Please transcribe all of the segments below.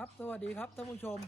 ครับสวัสดีครับท่านผู้ชม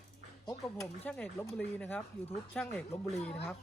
พบกับผมช่างเอกลบบุรีนะครับ YouTube ช่างเอกลบบุรีนะครับ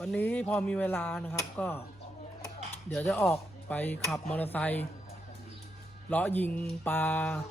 วันนี้พอมีเวลานะครับก็ เดี๋ยวจะออกไปขับมอเตอร์ไซค์เลาะยิงปลา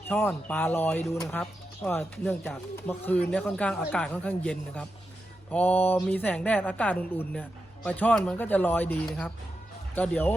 ช่อนปลาลอยดูนะครับก็เนื่องจากเมื่อคืนเนี่ยค่อนข้างอากาศค่อนข้างเย็นนะครับ พอมีแสงแดดอากาศอุ่นๆเนี่ยปลาช่อนมันก็จะลอยดีนะครับ ก็เดี๋ยว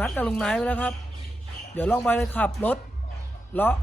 นัดกับลุงนายไว้แล้วครับ เดี๋ยวลองไปเลยขับรถเลาะ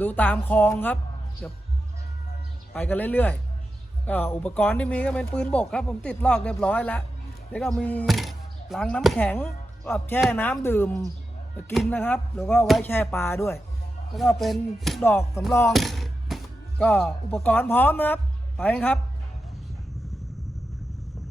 ดูตามคลองครับเดี๋ยวไปกันเรื่อยๆก็อุปกรณ์ที่มีก็เป็นปืนบกครับ ผมติดลอกเรียบร้อยแล้วแล้วก็มีลังน้ำแข็งกับแช่น้ำดื่มกินนะครับ แล้วก็ไว้แช่ปลาด้วย แล้วก็เป็นดอกสำรอง ก็อุปกรณ์พร้อมนะครับ ไปครับ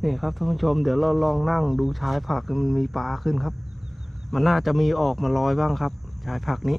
นี่ครับท่านผู้ชมเดี๋ยวเราลองนั่งดูชายผักมันมีปลาขึ้นครับ มันน่าจะมีออกมาลอยบ้างครับ ชายผักนี้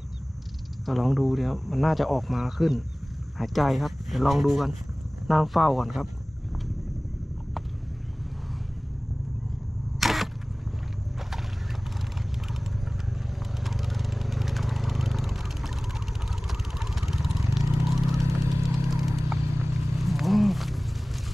ก็ลองดูเดี๋ยวมันน่าจะออกมาขึ้น หายใจครับเดี๋ยวลองดูกันนั่งเฝ้าก่อนครับ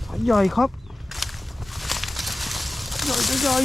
สายใหญ่ครับ ใหญ่ใหญ่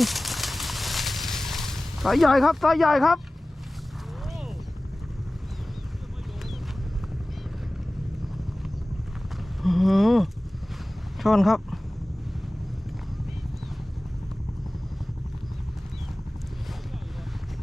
สายใหญ่ครับสายใหญ่ครับ อืม ช่อนครับ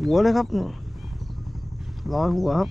หัวเลยครับร้อยหัวครับ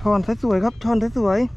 ช่อนสวยๆครับช่อนสวยๆ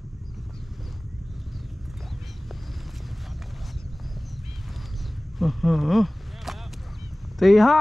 อื้อหือสี่ห้า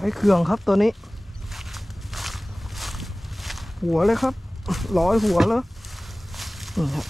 ไอ้เครื่องครับตัวนี้ หัวเลยครับร้อยหัวเลยนี่ครับ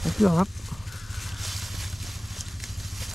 ไอ้เครื่องครับ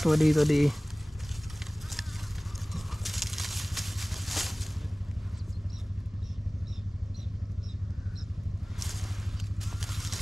ตัวดีตัวดี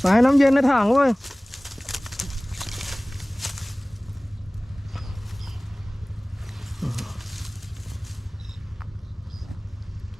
สายน้ำเย็นในถังเว้ย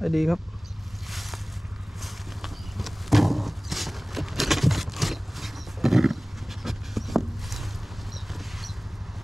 ไอ้ดีครับ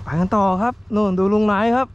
ไปกันต่อครับนู่นดูลุงนายครับ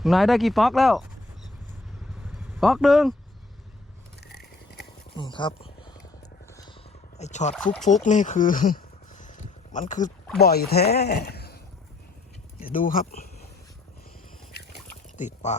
ลุงนายได้กี่ป๊อกแล้วป๊อกหนึ่งนี่ครับไอช็อตฟุกๆนี่คือ มันคือบ่อยแท้ เดี๋ยวดูครับ ติดป่า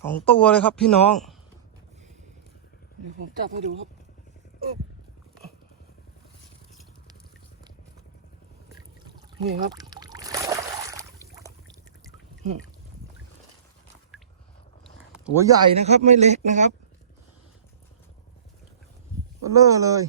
สองตัวเลยครับพี่น้อง เดี๋ยวผมจับให้ดูครับอึ๊บนี่ครับอืมตัวใหญ่นะครับไม่เล็กนะครับเบลเลอร์เลย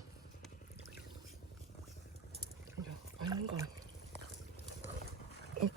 เดี๋ยวไปนั่นก่อน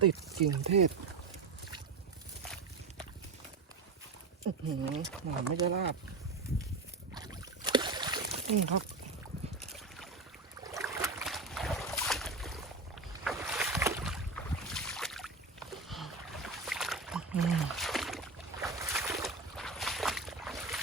ติดกิ่งเทศหือหนามไม่จะลาบ นี่ครับ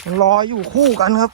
มันลอยอยู่คู่กันครับ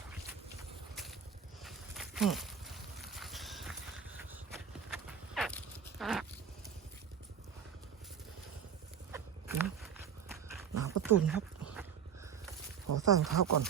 อืมหนาประตุนครับ ขอใส่ รองเท้าก่อน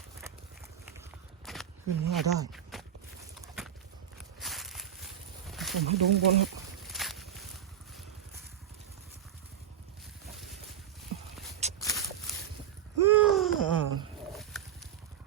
ขึ้นง่ายได้ผมให้ดงบนครับอืม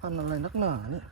ทำอะไรนักหนาเนี่ย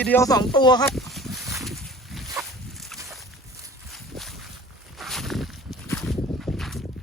ทีเดียวสองตัวครับ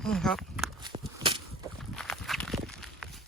นี่ครับ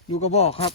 อยู่กระบอกครับ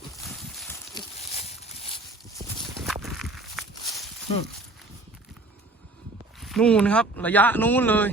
นู่นครับ ระยะนู้นเลย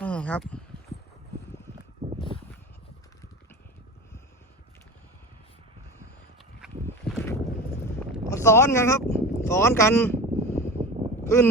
อืมครับ ซ้อนกันครับซ้อนกัน ขึ้น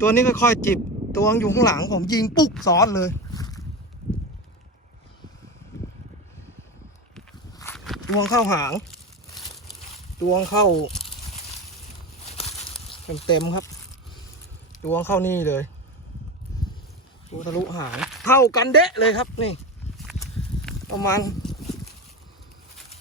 ตัวนี้ค่อยๆจิบ ตัวอยู่ข้างหลังผมยิงปุ๊บซ้อนเลยตวงเข้าหางตวงเข้า เต็มๆครับตวงเข้านี่เลยตัวทะลุหางเท่ากันเดะเลยครับนี่ ประมาณ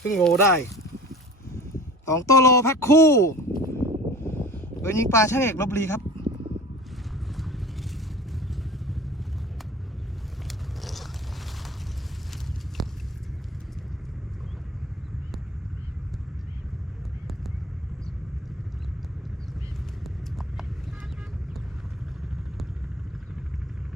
ครึ่งโลได้ สองตัวโลแพ็คคู่เป็นยิงปลาช่างเอกลบลีครับ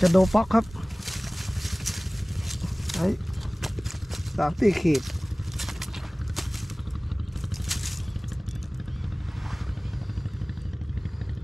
จะโดป๊อกครับไอ้สามสี่ขีด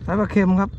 สายปลาเค็มครับ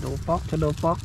โดป๊อกจะโดป๊อก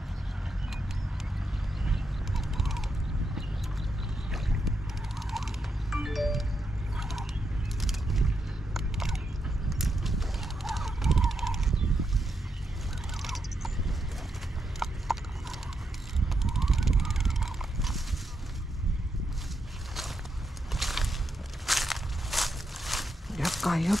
ยักษ์ ไก่ครับ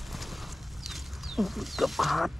เกือบขาด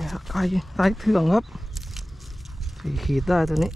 ยักษ์ไก่ไซส์เถื่องครับสี่ขีดได้ตัวนี้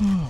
อืม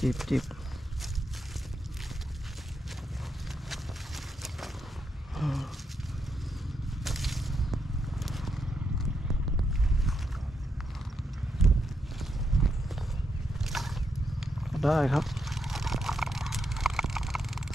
จิบจิบ ได้ครับ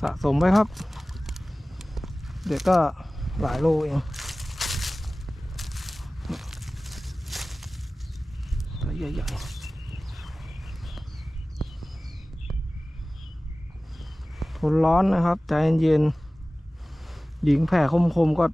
สะสมไว้ครับ เดี๋ยวก็หลายโลเองตัวใหญ่ๆทนร้อนนะครับ ใจเย็นๆหญิงแผ่คมๆก็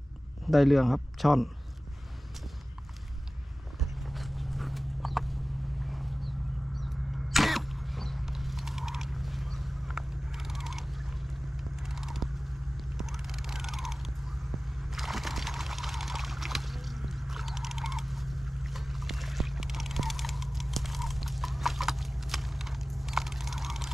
ได้เรื่องครับ ช่อน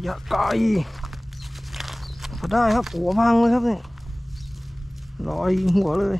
ระยะไกลพอได้ครับหัวพังเลยครับเนี่ยลอยหัวเลย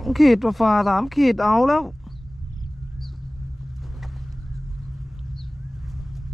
องขีดฟ้าสามขีดเอาแล้ว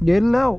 เย็นแล้ว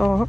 ต่อครับ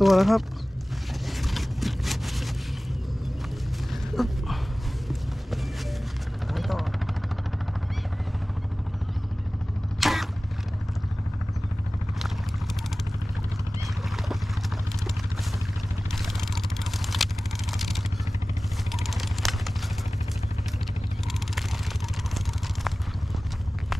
ตัวแล้วครับ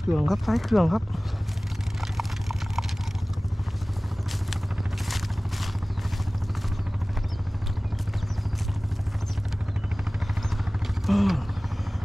เครื่องครับซ้ายเครื่องครับ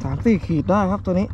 สามสี่ขีดได้ครับตัวนี้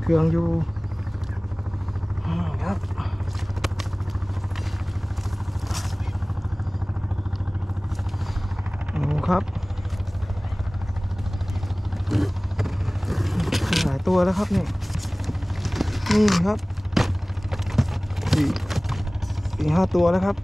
เครื่องอยู่อืมครับโอ้ครับ หลายตัวแล้วครับเนี่ยนี่ครับสี่สี่ห้าตัวแล้วครับ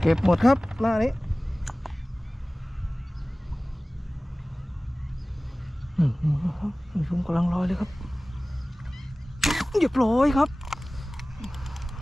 เก็บหมดครับหน้านี้อืมครับมีชุมกำลังลอยเลยครับเรียบร้อยครับ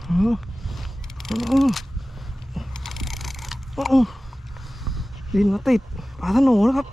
อืมอืม อื้อหือ ดินมาติดปลาธนูนะครับ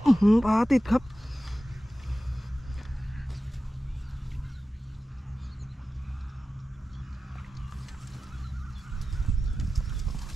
ปลาติดครับ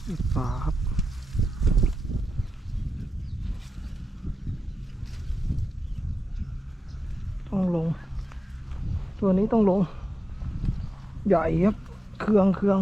ติดปลาครับต้องลง ตัวนี้ต้องลง ใหญ่ครับ เครื่องเครื่อง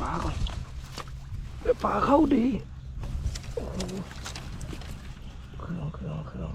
ปลาก่อน เดี๋ยวปลาเข้าดีโอ้โหเครื่องเครื่องเครื่อง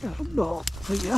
อยากลูกดอกเสีย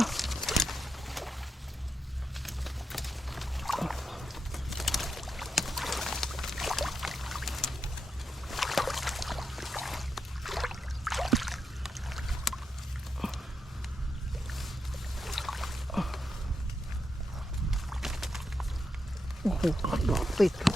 โอ้โหดอกติดครับ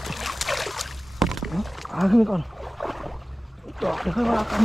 เดี๋ยวอาขึ้นไปก่อน ดอกเดี๋ยวค่อยว่ากัน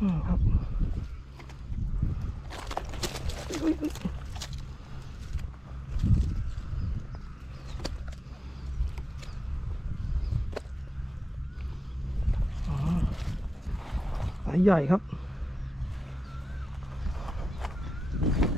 อืมครับอุ๊ยอุ๊ยอ๋อ สายใหญ่ครับ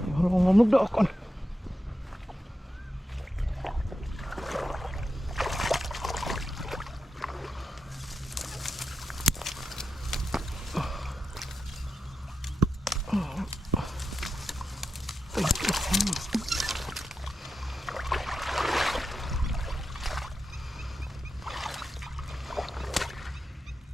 เดี๋ยวลองงมลูกดอกก่อน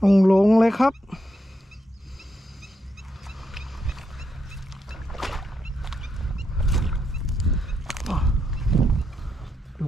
ต้องลงเลยครับ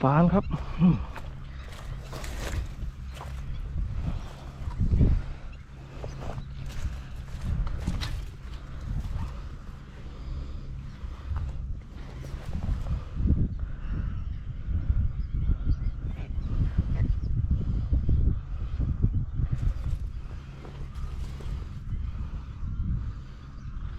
ฟานครับ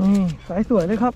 นี่สายสวยเลยครับ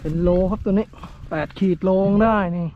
เป็นโลครับตัวนี้แปดขีดโลงได้นี่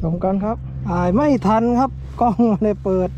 ชมกันครับถ่ายไม่ทันครับ กล้องไม่เปิด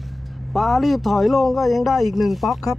ปลารีบถอยลงก็ยังได้อีกหนึ่งป๊อกครับ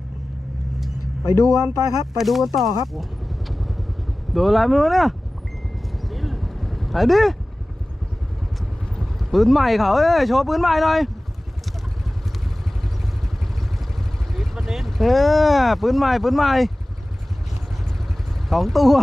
ไปดูกันไปครับ ไปดูกันต่อครับ โดนอะไรไม่รู้เนี่ยไหนดิปืนใหม่เขาเอ้ยโชว์ปืนใหม่หน่อย ลิ้นมัน เน้นเออปืนใหม่ปืนใหม่สองตัว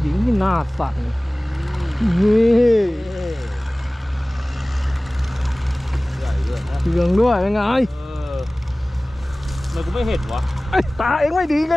หญิงที่หน้าสั่นนี่ใหญ่ด้วยนะเหลืองด้วยเป็นไงเออทำไมันกูไม่เห็นวะไอ้ตาเองไม่ดีไง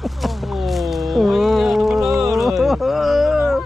โอ้โหโอ้เหี้ยมันเบลอเลย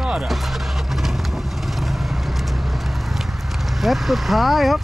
ย อดอะเม็ดสุดท้ายครับ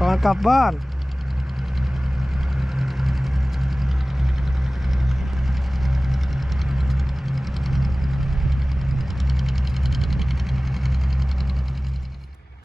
ก่อนกลับบ้าน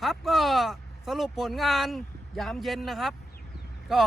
ครับก็สรุปผลงานยามเย็นนะครับ ก็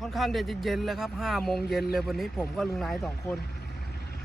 ค่อนข้างเดจะเย็นเลยครับห้าโมงเย็นเลยวันนี้ผมก็ลุงนายสองคน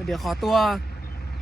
เดี๋ยวขอตัว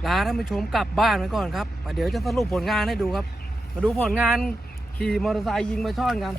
ลาท่านผู้ชมกลับบ้านไปก่อนครับ เดี๋ยวจะสรุปผลงานให้ดูครับ มาดูผลงานขี่มอเตอร์ไซค์ยิงปลาช่อนกัน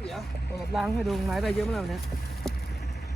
เดี๋ยวเปิดล้างให้ดูลุงนายได้เยอะมากวันนี้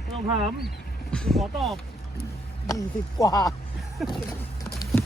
ไม่ต้องถามขอตอบยี่สิบกว่า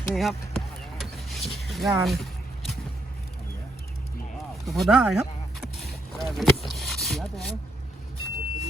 นี่ครับ งานก็พอได้ครับ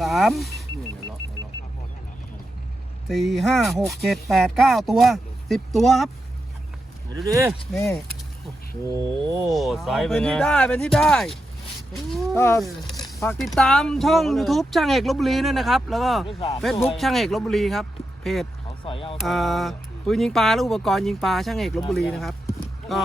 สามสี่ห้าหกเจ็ดแปดเก้าตัวสิบตัวครับไหนดูดินี่โอ้โหไซส์เป็เป็นนไงที่ได้เป็นที่ได้ก็ฝากติดตามช่อง YouTube ช่างเอกลบบุรีด้วยนะครับ แล้วก็ Facebook ช่างเอกลบบุรีครับ เพจเขาใส่เอาอ่าปืนยิงปลาและอุปกรณ์ยิงปลาช่างเอกลบบุรีนะครับ ก็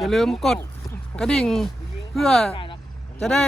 อย่าลืมกดกระดิ่งเพื่อ จะได้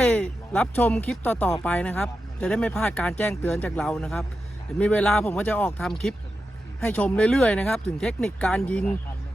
รับชมคลิปต่อๆไปนะครับ จะได้ไม่พลาดการแจ้งเตือนจากเรานะครับเดี๋ยวมีเวลาผมก็จะออกทำคลิปให้ชมเรื่อยๆนะครับ ถึงเทคนิคการยิง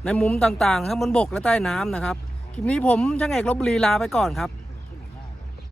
ในมุมต่างๆทั้งบนบกและใต้น้ำนะครับคลิปนี้ผมช่างเอกลบบุรีลาไปก่อนครับ